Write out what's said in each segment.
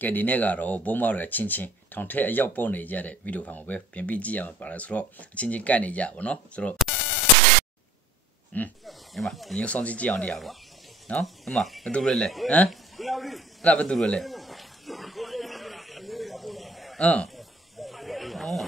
ကဲဒီနေ့ကတော့ဘုံမောက်ရချင်းချင်းထောင်ထဲအရောက်ပေါ်နေကြတဲ့ဗီဒီယိုဖိုင်ကိုပဲပြင်ပြကြည့်ရမှာပါလဲဆိုတော့အချင်းချင်းကတ်နေကြပါတော့ဆိုတော့อืมဒီမှာဒီညစောင်းကြည့်ကြည့်အောင်တရားပေါ့နော်ဒီမှာဘယ်သူလဲလဲဟမ်အဲ့ဒါဘယ်သူလဲလဲအမ်အော်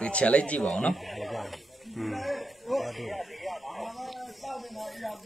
ဒီချလိုက်ကြည့်ပါဦးနော်အဲဘကနော်တော့ကလဘနာလို့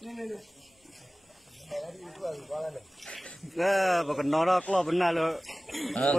အဲကရင်ပြည်နေပါနေ và còn nó đó lo vấn nào rồi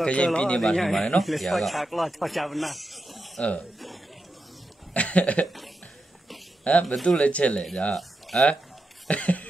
cái gì cái gì bạn nói nó? Dạ rồi lo nào à bên tu lấy chơi lấy à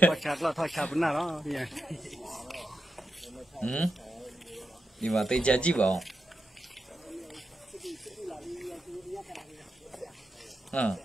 cho cha lo cho nào đi vào tới cha gì bảo ờ.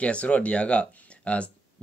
ကဲဆိုတော့ဒီဟာကအာ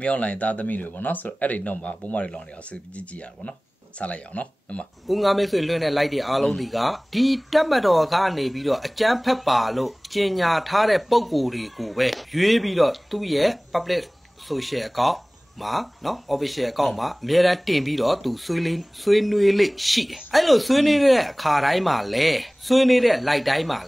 မြောင်းလိုင်းသားသမီးတွေပေါ့နော်ဆိုတော့အဲ့ဒီတော့မှာပုံမတွေလောင်းနေအောင်စစ်ကြည့်ကြည့်ရတာပေါ့နော်စားလိုက်ရအောင်နော်ဒီမှာဦးငါမေးဆွေလွှင့်တဲ့ light တွေအားလုံးဒီကဒီတက်မတော်ကနေပြီးတော့အကျန်းဖက်ပါလို့ကျင်ညာထားတဲ့ပုံကိုယ်တွေကိုပဲရွေးပြီးတော့သူ့ရဲ့ public social account မှာเนาะ official account မှာအများအားတင်ပြီးတော့သူဆွေးလေးဆွေးနွေးလေးရှိတယ်အဲ့လိုဆွေးနွေးတဲ့အခါတိုင်းမှာလဲဆွေးနွေးတဲ့ light တိုင်းမှာ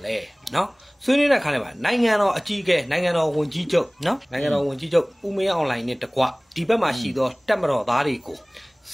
လဲเนาะဆွေးနွေးတဲ့ခါတိုင်းမှာနိုင်ငံတော်အကြီးအကဲနိုင်ငံတော်ဝန်ကြီးချုပ်เนาะနိုင်ငံတော်ဝန်ကြီးချုပ်ဦးမင်းအောင်လှိုင်နဲ့တကွဒီဘက်မှာရှိသောတက်မတော်သားတွေကို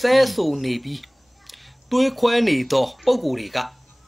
ဆဲဆူနေပြီး တွေးခွဲနေသောပုံကိုယ်တွေက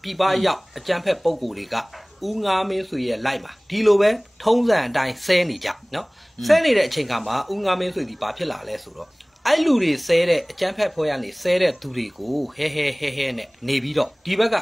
ပြပရောက်အကြမ်းဖက်ပုံကိုယ်တွေက ဦးငါမင်းဆွေရဲ့လိုက်မှာဒီလိုပဲထုံးစံအတိုင်းဆဲနေကြเนาะဆဲနေတဲ့အချိန်ခါမှာဦးငါမင်းဆွေဒီဘာဖြစ်လာလဲဆိုတော့အဲ့လူတွေဆဲတဲ့အကြမ်းဖက်ဖွဲ့ရနေဆဲတဲ့သူတွေကိုဟဲဟဲဟဲဟဲနဲ့နေပြီးတော့ဒီဘက်က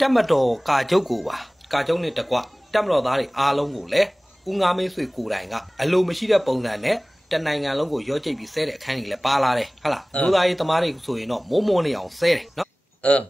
တက်မတော်ကာကျုပ်ကိုပါကာကျုပ်နဲ့တကွတက်မတော်သားတွေအားလုံးကိုလည်းဦးငါမင်းဆွေကိုယ်တိုင်ကအလိုမရှိတဲ့ပုံစံနဲ့တနိုင်ငံလုံးကိုရော့ကျိတ်ပြီးဆဲတဲ့အခန်းကြီးလည်းပါလာတယ်ဟုတ်လားလူသားရေးသမားတွေဆိုရင်တော့မိုးမိုးနေအောင်ဆဲတယ်နော် เออ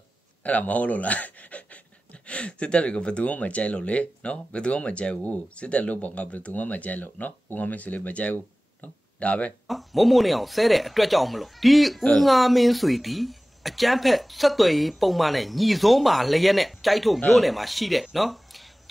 အဲ့ဒါမဟုတ်လို့လား စစ်တပ်တွေကဘယ်သူမှမကြိုက်လို့လေနော်ဘယ်သူမှမကြိုက်ဘူးစစ်တပ်လို့ပေါ့ကဘယ်သူမှမကြိုက်လို့နော်ဦးငမင်းဆိုလေမကြိုက်ဘူးနော်ဒါပဲမုံမုံနေအောင်ဆဲတဲ့အတွက်ကြောင့်မလို့ဒီဦးငါမင်းဆွေဒီအကျန်းဖက်ဆက်သွယ်ရေးပုံမှန်နဲ့ညီစုံးမှာလျက်နဲ့ကြိုက်ထုတ်မျိုးနယ်မှာရှိတဲ့နော်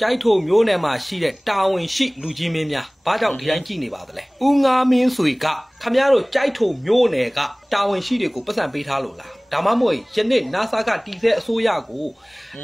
ကြိုက်ထုတ်မျိုးနယ်မှာရှိတဲ့တာဝန်ရှိလူကြီးမင်းများဘာကြောင့်ဒီတိုင်းကြည့်နေပါသလဲဦးငါမင်းဆွေကခမရတို့ကြိုက်ထုတ်မျိုးနယ်ကတာဝန်ရှိတွေကိုပတ်စံပေးထားလို့လားဒါမှမဟုတ်ယနေ့ NASA ကတီးတဲ့အစိုးရကို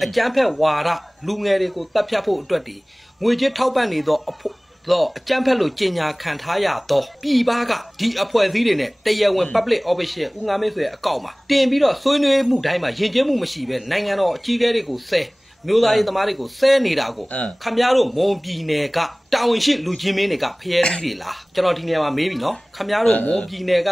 အကျန်းဖက်ဝါဒလူငယ်တွေကိုတပ်ဖြတ်ဖို့အတွက်ဒီငွေကြေးထောက်ပံ့နေသောအဖို့တော့အကြမ်းဖက်လို့ကျင်ညာခံထားရတော့ပြည်ပကဒီအဖွဲ့အစည်းတွေနဲ့တရားဝင် public official ဦးငါမင်းဆိုရဲ့အကောင့်မှာတင်ပြီးတော့ဆွေးနွေးမှုတိုင်းမှာယဉ်ကျေးမှုမရှိပဲနိုင်ငံတော်အကြီးအကဲတွေကိုဆဲ မျိုးသားရေးသမားတွေကိုဆဲနေတာကိုခမရတို့မွန်ပြည်နယ်ကတာဝန်ရှိလူချင်းမင်းတွေကဖျဲသီးတွေလားကျွန်တော်ဒီနေရာမှာမေးပြီနော်ခမရတို့မွန်ပြည်နယ်က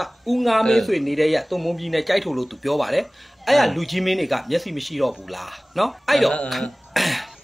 ဦးငါမင်းဆွေနေတဲ့ရသူမွန်ပြည်နယ်ကြိုက်ထိုလို့သူပြောပါတယ်အဲ့ရလူချင်းမင်းတွေကမျက်စိမရှိတော့ဘူးလားနော်အဲ့တော့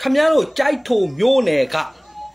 ခမရတို့ကြိုက်ထိုမျိုးနယ်က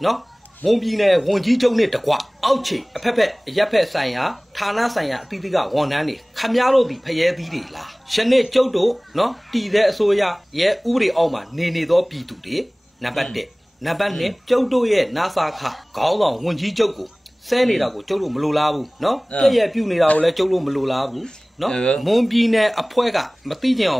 နော် မွန်ပြည်နယ်ဝန်ကြီးချုပ်နဲ့တကွအောက်ခြေအဖက်ဖက်အရက်ဖက်ဆိုင်ရာဌာနဆိုင်ရာအသီးသီးကဝန်ထမ်းတွေခမားတို့ဒီဖရဲသီးတွေလားယနေ့ကျုပ်တို့နော်တည်တဲ့အစိုးရရဲ့ဥပဒေအောက်မှာနေနေသောပြည်သူတွေနံပါတ်1နံပါတ်2ကျုပ်တို့ရဲ့နာဆာခခေါင်းဆောင်ဝန်ကြီးချုပ်ကို ဆဲနေတာကိုကျုပ်တို့မလိုလားဘူးနော်ပြက်ရပြုတ်နေတာကိုလည်းကျုပ်တို့မလိုလားဘူးနော်မွန်ပြည်နယ်အဖွဲကမသိကြအော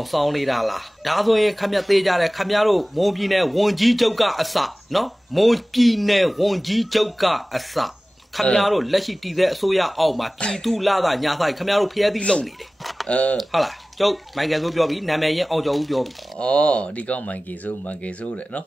င်စောင်းနေတာလားဒါဆိုရင်ခမရသေးကြတယ်ခမရတို့မွန်ပြည်နယ်ဝန်ကြီးချုပ်ကအစနော်မွန်ပြည်နယ်ဝန်ကြီးချုပ်ကအစခမရတို့လက်ရှိတည်တဲ့အစိုးရအောက်မှာပြည်သူလာတာညာဆိုင်ခမရတို့ဖျက်သီးလုပ်နေတယ်အဲဟုတ်လားကျုပ်မိုင်ကယ်ဆိုပြောပြီနာမည်ရင်အောင်ကျော်ဦးပြောပြီဩဒီကောင်မိုင်ကယ်ဆိုမိုင်ကယ်ဆိုတဲ့နော်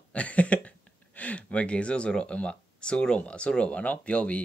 မိုင်ကယ်ဆိုဆိုတော့အမဆိုးတော့မှာဆိုးတော့ပါနော်ပြောပြီ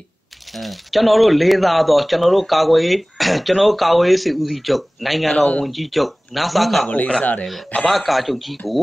ကျွန်တော်တို့လေးစားတော့ကျွန်တော်တို့ကာကွယ်ရေးကျွန်တော်တို့ကာကွယ်ရေးစီဦးစီးချုပ်နိုင်ငံတော်ဝန်ကြီးချုပ်နာဆာကကိုလေးစားတယ်တဲ့အဘကာချုပ်ကြီးကို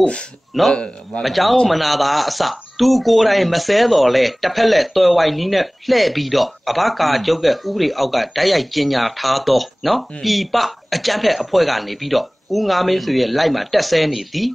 နော်အဲဘာမကြောင်းမနာတာအစသူကိုယ်တိုင်မဆဲတော်လဲတစ်ဖက်လက်တွယ်ဝိုင်နီးနဲ့လှဲ့ပြီးတော့အဘကာချုပ်ကဥပဒေအောက်ကဓာတ်ရိုက်ကျင်ညာထားတော့နော်ပြည်ပအကြမ်းဖက်အဖွဲ့ကနေပြီးတော့ဦးငါမင်းဆိုရဲ့လိုက်မှာတက်ဆဲနေသည်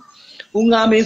ဦးငါမင်း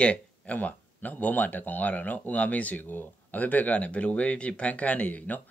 ကဲအဲ့မှာနော်ဘောမတကောင်ကတော့နော်ဦးငါမင်းဆွေကို အဖေဖက်ကလည်းဘယ်လိုပဲဖြစ်ဖန်ခန်းနေပြီနော်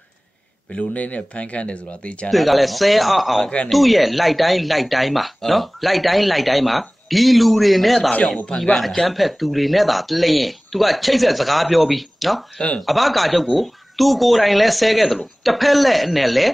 ဘယ်လိုနေနဲ့ဖန်ခန်းတယ်ဆိုတော့သိချာတွေကလည်းဆဲအောင်အောင်သူ့ရဲ့လိုက်တိုင်းလိုက်တိုင်းမှာနော်လိုက်တိုင်းလိုက်တိုင်းမှာဒီလူတွေနဲ့သာလေဒီကအကျန်းဖက်သူတွေနဲ့သာလျင်သူကချိတ်ဆက်စကားပြောပြီးနော်အင်းအဘကာချုပ်ကိုသူကိုယ်တိုင်လဲဆဲခဲ့တယ်လို့တစ်ဖက်လက်နဲ့လဲ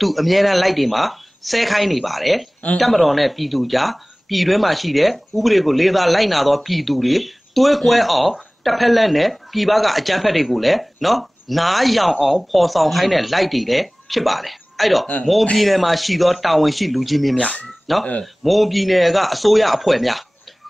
သူအမြဲတမ်းလိုက်တွေမှာဆဲခိုင်းနေပါတယ်တက်မတော်နဲ့ပြည်သူကြားပြည်တွင်းမှာရှိတဲ့ဥပဒေကိုလေးစားလိုက်နာသောပြည်သူတွေတွေးကွဲအောင် တစ်ဖက်လက်နဲ့ပြည်ပကအကြမ်းဖက်တွေကိုလည်းနော်နားရောင်အောင်ဖော်ဆောင်ခိုင်းတဲ့လိုက်တွေလည်းဖြစ်ပါတယ်အဲ့တော့အင်းမွန်ပြည်နယ်မှာရှိသောတာဝန်ရှိလူကြီးမင်းများနော်အင်းမွန်ပြည်နယ်ကအစိုးရအဖွဲ့များ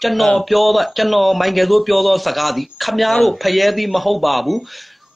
ကျွန်တော်ပြောတော့ကျွန်တော်မိုင်ကယ်ဆိုပြောသောစကားသည်ခမားတို့ဖျဲသည်မဟုတ်ပါဘူး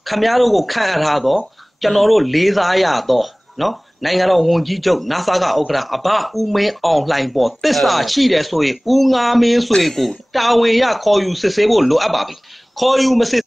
ခမားတို့ကိုခန့်အပ်ထားသောကျွန်တော်တို့လေးစားရသောနော် နိုင်ငံတော်ဝန်ကြီးချုပ်နာဆာကဥက္ကဋ္ဌအဘဦးမင်းအောင်လှိုင်ပေါ်တစ္ဆာရှိတယ်ဆိုရင်ဦးငါမင်းဆွေကိုတာဝန်ရခေါ်ယူစစ်ဆေးဖို့လိုအပ်ပါပြီခေါ်ယူမစစ်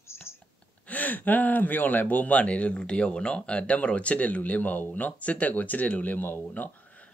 အာမင်း online ဘိုးမနေတဲ့လူတယောက်ပေါ့နော်အဲတက်မတော်ချစ်တဲ့လူလေးမဟုတ်ဘူးနော်စစ်တပ်ကိုချစ်တဲ့လူလေးမဟုတ်ဘူးနော်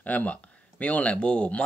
အဲ့မှာမင်း online ဘိုးကိုမ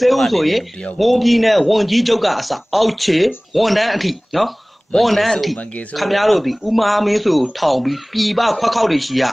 စေဦးဆိုရင်မွန်ပြည်နယ်ဝန်ကြီးချုပ်ကအစအောက်ခြေဝန်တန်းအထိနော်ဝန်တန်းအထိခမရတို့ဒီဦးမာမင်းဆွေကိုထောင်ပြီးပြည်ပခွက်ခောက်တွေရှိရ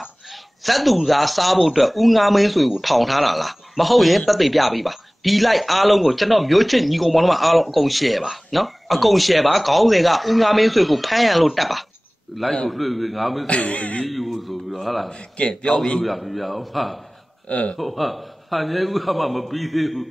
ဇက်သူစားစားဖို့အတွက်ဦးငါမင်းဆွေကိုထောင်ထားတာလားမဟုတ်ရင်တက်သိပြပေးပါဒီလိုက်အားလုံးကိုကျွန်တော်မျိုးချစ်ညီကောင်မောင်တို့အားလုံးအကုန်ရှယ်ပါနော်အကုန်ရှယ်ပါခေါင်းစဉ်ကဦးငါမင်းဆွေကိုဖမ်းရန်လို့တက်ပါလိုက်ကိုလွှင့်ပြီးငါမင်းစေကိုအရေးယူဖို့ဆိုပြီးတော့ဟာလားကဲပြောပြီပြပြပြဟုတ်ပါအဲဟိုဟာဟာညဲဦးကမှမပြီးသေးဘူး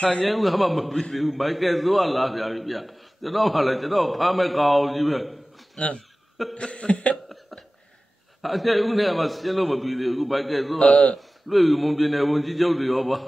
ဟာညဲဦးကမှမပြီးသေးဘူးမိုက်ကယ်ဆိုကလာပြပြီပြကျွန်တော်ကလည်းကျွန်တော်ဖမ်းမဲ့ကောင်ကြီးပဲအင်း ဟာညဲဦးနဲ့မှရှင်းလို့မပြီးသေးဘူးမိုက်ကယ်ဆိုကအဲလွှင့်ပြီးမွန်ပြည်နယ်ဝန်ကြီးချုပ်တွေရောပါ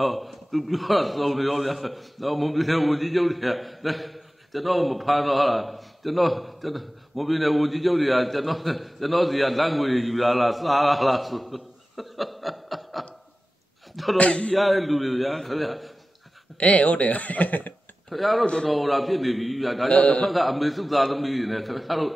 သူပြောတာစုံတွေရောဗျာတော့မွန်ပြည်နယ်ဝန်ကြီးချုပ်တွေကကျွန်တော်မဖမ်းတော့ဟာလားကျွန်တော်ကျွန်တော်မွန်ပြည်နယ်ဝန်ကြီးချုပ်တွေကကျွန်တော်ကျွန်တော်စီကလက်ငွေတွေယူလာလားစားလာလားဆိုတော်တော်ကြီးရတဲ့လူတွေဗျာခင်ဗျာအေးဟုတ်တယ် ခင်ဗျားတို့တော်တော်ဟိုလာဖြစ်နေပြီဗျာဒါကြောင့်တစ်ဖက်ကအမေစုသားသမီးတွေနဲ့ခင်ဗျားတို့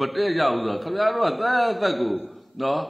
မတည့်ကြဘူးဆိုတော့ခင်ဗျားတို့ကသက်သက်ကိုနော်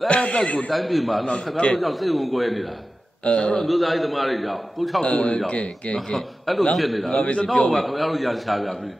သက်သက်ကိုတိုင်းပြည်မှာနော်ခင်ဗျားတို့ကြောင့်စိတ်ဝင်ကြွယ်နေတာအဲအဲ့တော့လူသားရေးသမားတွေကြောင့်ကို6ကိုတွေကြောင့်ကဲကဲကဲအဲ့လိုဖြစ်နေတာနော်ကျွန်ပြောတော်ပြီကခင်ဗျားတို့ရန်ရှာပြပြီ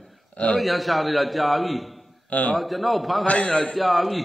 အဲ့လိုရန်ရှာနေတာကြာပြီအဲနော်ကျွန်တော်ဖမ်းခိုင်းနေတာကြာပြီ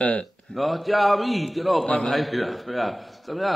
အဲနော်ကြာပြီကျွန်တော်ဖမ်းခိုင်းနေတာခင်ဗျာခင်ဗျာ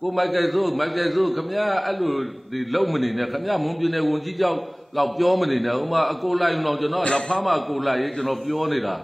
ကိုမိုက်ကယ်ဆိုမိုက်ကယ်ဆိုခင်ဗျာအဲ့လိုဒီလုံမနေနဲ့ခင်ဗျာမွန်ပြည်နယ်ဝန်ကြီးကြောင့်တော့ပြောမနေနဲ့ဥမာအကိုလိုက်တော့ကျွန်တော်လက်ဖားမအကိုလိုက်ရေးကျွန်တော်ပြောနေတာ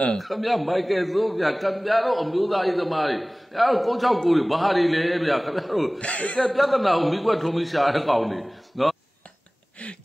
အဲခင်ဗျာမိုက်ကယ်ဆိုဗျာခင်ဗျားတို့အမျိုးသားရေးသမားတွေအဲ့တော့ကိုချောက်ကိုတွေဘာတွေလဲဗျာခင်ဗျားတို့တကယ်ပြဿနာကိုမိကွက်ထုံးပြီးရှာတဲ့ကောင်တွေနော်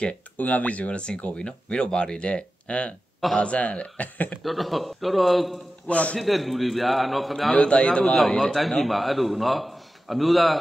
ကဲဦးငါမင်းစီကတော့စင်ကုန်ပြီနော်မင်းတို့ဘာတွေလဲအဲအာဇန်တဲ့တော်တော်တော်တော်ဟိုဖြစ်တဲ့လူတွေဗျာနော်ခင်ဗျားမျိုးတို့သားခင်ရေးဗျားသမားတို့တွေကြောင့်နော်တိုင်းပြည်မှာအဲ့လိုနော် အမျိုးသား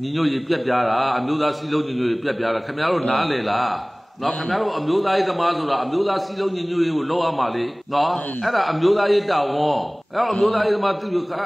ညီညွတ်ရေးပြက်ပြားတာအမျိုးသားစီလုံးညီညွတ်ရေးပြက်ပြားတာခင်ဗျားတို့နားလေလားနော်ခင်ဗျားတို့အမျိုးသားရေးသမားဆိုတာအမျိုးသားစီလုံးညီညွတ်ရေးကိုလောက်ရမှာလေနော်အဲ့ဒါအမျိုးသားရေးတာဝန်အဲ့တော့အမျိုးသားရေးသမားသူ့ခါ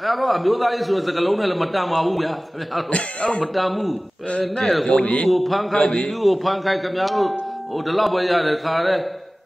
အဲ့တော့အမျိုးသားရေးဆိုတဲ့စကားလုံးနဲ့လည်းမတန်ပါဘူးဗျာခင်ဗျားတို့အဲ့တော့မတန်ဘူးအဲနဲ့ဟိုလူကိုဖမ်းခိုင်းဒီလူကိုဖမ်းခိုင်းခင်ဗျားတို့ဟိုဒီလောက်ပဲရတယ်ခါတဲ့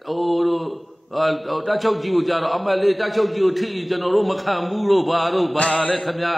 ဟိုတို့ဟိုတချုပ်ကြီးကိုကြတော့အမလေးတချုပ်ကြီးကိုထိကျွန်တော်တို့မခံဘူးလို့ဘာတို့ဘာလဲခမရ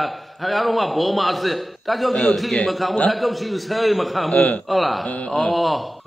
ခင်ဗျားတို့ကဘောမအစ်စ်တချုပ်ကြီးကိုထိမခံဘူးတချုပ်ကြီးကိုဆဲမခံဘူးဟုတ်လားဩ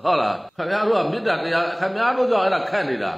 ဟုတ်လားခင်ဗျားတို့ကမေတ္တာတရားခင်ဗျားတို့ကြောင့်အဲ့ဒါခန့်နေတာ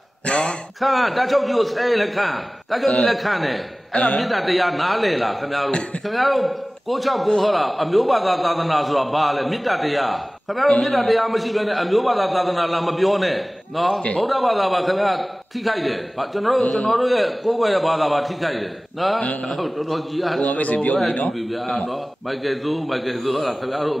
နော်ခံတချုပ်ကြီးကိုဆဲလည်းခံတချုပ်ကြီးလည်းခံတယ်အဲ့ဒါမေတ္တာတရားနားလေလားခင်ဗျားတို့ခင်ဗျားတို့ကိုချောက်ကိုဟောတာအမျိုးဘာသာသာသနာဆိုတာဘာလဲမေတ္တာတရား ခင်ဗျားတို့မေတ္တာတရားမရှိဘဲနဲ့အမျိုးဘာသာသာသနာလာမပြောနဲ့နော်ဗုဒ္ဓဘာသာပါခင်ဗျားထိခိုက်တယ်ဗာကျွန်တော်တို့ကျွန်တော်တို့ရဲ့ကိုယ်ွယ်ရဲ့ဘာသာပါထိခိုက်တယ်နော်တော်တော်ကြီးအားဗျာနော်မိုက်ကယ်ဇိုးမိုက်ကယ်ဇိုးဟောတာခင်ဗျားတို့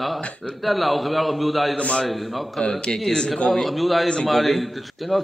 နော်တက်လာအောင်ခင်ဗျားတို့အမျိုးသားရေးသမားတွေနော်ခင်ဗျားတို့အမျိုးသားရေးသမားတွေကျွန်တော်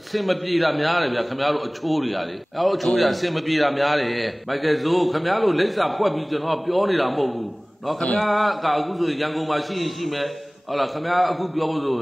အဆင်မပြေတာများတယ်ဗျာခင်ဗျားတို့အချိုးတွေရတယ်အဲ့တော့အချိုးတွေအဆင်မပြေတာများတယ်မိုက်ကယ်ဇိုးခင်ဗျားတို့လိပ်စာဖွက်ပြီးကျွန်တော်ပြောနေတာမဟုတ်ဘူး နော်ခင်ဗျားကအခုဆိုရန်ကုန်မှာရှိရင်ရှိမယ်ဟုတ်လားခင်ဗျားအခုပြောဖို့ဆို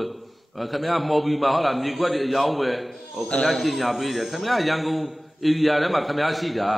ခင်ဗျားမော်ဘီမှာဟုတ်လားမြေခွက်တွေအယောင်းပဲဟိုခင်ဗျားကျင်ညာပေးတယ်ခင်ဗျားရန်ကုန် area ထဲမှာခင်ဗျားရှိတာ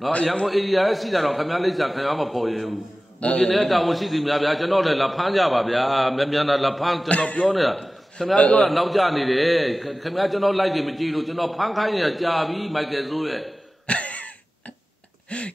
နော်ရန်ကုန် area ထဲရှိတာတော့ခင်ဗျားလိပ်စာခင်ဗျားမပေါ်ရဘူးဘုရင်တဲ့တာဝန်ရှိသည်များဗျာကျွန်တော်လည်းလာဖမ်းကြပါဗျာမြန်မြန်လာဖမ်းကျွန်တော်ပြောနေတာခင်ဗျားပြောတာနောက်ကျနေတယ်ခင်ဗျားကျွန်တော်လိုက်တယ်မကြည့်လို့ကျွန်တော်ဖမ်းခိုင်းနေတာကြာပြီမိုက်ကယ်ဆိုးရဲ့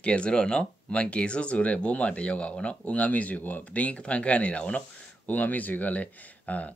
ကဲဆိုတော့နော်မန်ကေဆိုဆိုတဲ့ဘိုးမတယောက်ကပေါ့နော်ဦးငါမင်းစီကတင်းဖန်ခန့်နေတာပေါ့နော်ဦးငါမင်းစီကလည်းအာ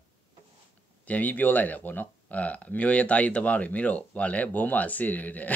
ပြန်ပြီးပြောလိုက်တာပေါ့နော်အာအမျိုးရဲ့တာရေးတပားတွေမင်းတို့ဗာလဲဘိုးမအစ်စ်တွေတဲ့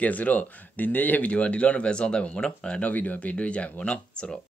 ကဲဆိုတော့ဒီနေ့ရဲ့ဗီဒီယိုကဒီလောက်နဲ့ပဲဆုံးသက်ပါမို့နော်နောက်ဗီဒီယိုမှာပြင်တွေ့ကြပါမို့နော်ဆိုတော့